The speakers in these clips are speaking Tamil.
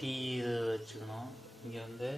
டீ இது வச்சுக்கணும். இங்கே வந்து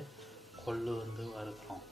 கொள்ளு வந்து வறுக்கிறோம்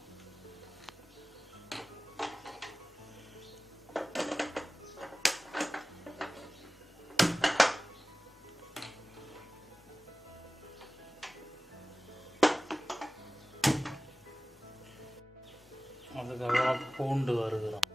அதுக்கப்புறம் பூண்டு வருகிறோம்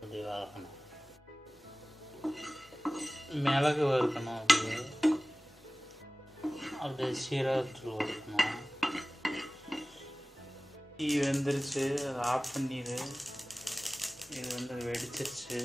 அப்படி வதக்கணும் மிளகு வறுக்கணும். அப்படியே அப்படியே சீரகத்தூள் வறுக்கணும் டீ வெந்துருச்சு அதை ஆஃப் பண்ணிடு இது வந்து வெடிச்சிருச்சு.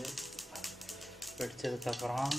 வெடிச்சதுக்கப்புறம்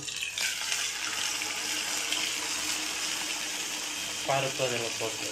பருப்பு அதில் போட்டு.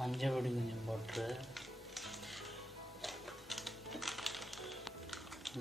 மஞ்சள் பொடி கொஞ்சம் போட்டு.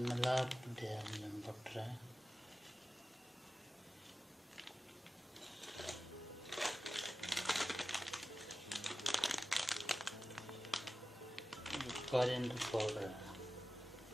நல்லா பொடி கொஞ்சம் போட்டுறேன். கொரியண்டர் பவுடர்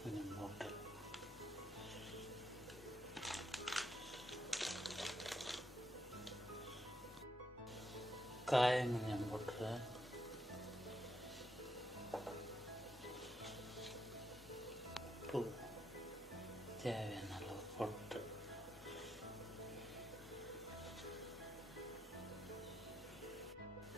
கொஞ்சம் போட்டு காயம் கொஞ்சம் போட்டு உப்பு தேவையான அளவு போட்டு.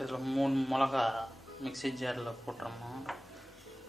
இதில் மூணு மிளகா. மிக்ஸி ஜாரில் போட்டுறோமா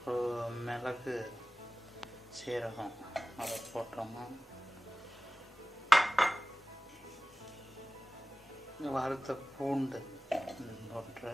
ஒரு மிளகு சீரகம் அதை போட்டுறோமா வறுத்த பூண்டு போட்டு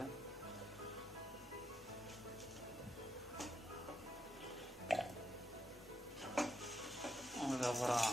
அதுக்கப்புறம்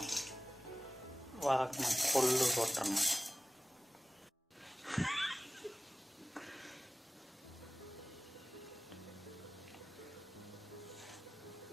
வதக்கணும் கொள்ளு போட்டுறோம்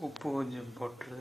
உப்பு கொஞ்சம் போட்டு.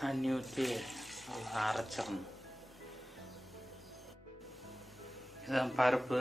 தண்ணி ஊற்றி அரைச்சிடணும். இதான் பருப்பு.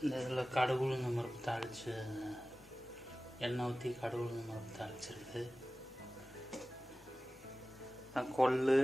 இந்த இதில் கடுகு உளுந்த பருப்பு தாளித்து எண்ணெய் ஊற்றி கடுகு உளுந்த பருப்பு தாளிச்சிருக்கு. கொள்ளு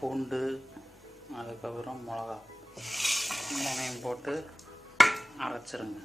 பூண்டு அதுக்கப்புறம் மிளகா. மூணையும் போட்டு அரைச்சிருங்க.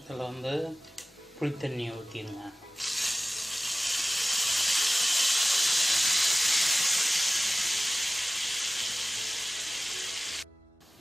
இதில் வந்து புளித்தண்ணியை ஊற்றிடுங்க.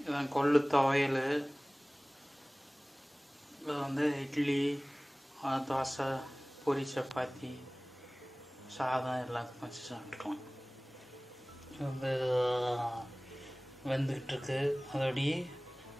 இதான் கொள்ளு துவையல். இது வந்து இட்லி தோசை பூரி சப்பாத்தி சாதம் எல்லாத்துக்கும் வச்சு சாப்பிட்டுக்கலாம் இது வந்து வெந்துக்கிட்டு இருக்கு அதோடய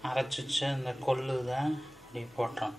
அரைச்சி வச்ச அந்த கொள்ளு தான் அப்படி போட்டோம்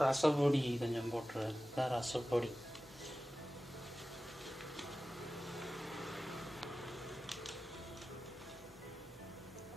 ரசப்பொடி கொஞ்சம் போட்டுரு இதான் ரசப்பொடி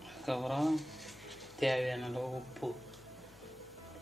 அதுக்கப்புறம் தேவையான அளவு உப்பு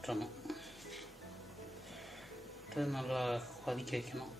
விட்டுறணும் விட்டு நல்லா கொதிக்க வைக்கணும்.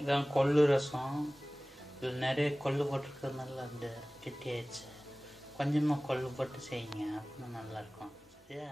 இதான் கொள்ளு ரசம். இதில் நிறைய கொள்ளு போட்டிருக்கிறதுனால அந்த கெட்டியாயிடுச்சு. கொஞ்சமாக கொள்ளு போட்டு செய்யுங்க அப்படின்னு நல்லாயிருக்கும் சரியா?